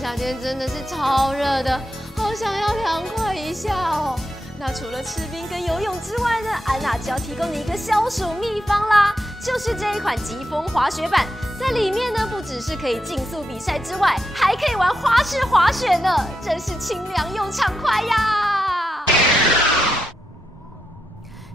夏天真的是超热的，好想要凉快一下哦。那除了吃冰跟游泳之外呢，安娜就要提供你一个消暑秘方啦，就是这一款疾风滑雪板，在里面呢不只是可以竞速比赛之外，还可以玩花式滑雪呢，真是清凉又畅快呀！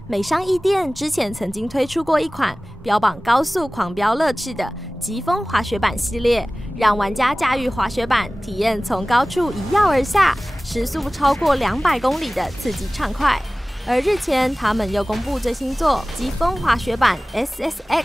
美商易店之前曾经推出过一款标榜高速狂飙乐趣的疾风滑雪板系列，让玩家驾驭滑雪板体验从高处一跃而下，时速超过两百公里的刺激畅快。而日前他们又公布最新作疾风滑雪板 SSX，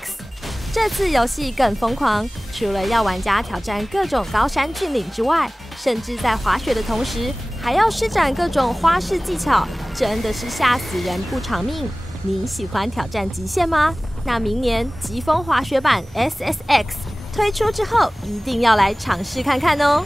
这次游戏更疯狂，除了要玩家挑战各种高山峻岭之外，甚至在滑雪的同时还要施展各种花式技巧。真的是吓死人不偿命！你喜欢挑战极限吗？那明年疾风滑雪版 SSX 推出之后，一定要来尝试看看哦！